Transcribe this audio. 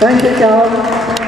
Thank you, Carol.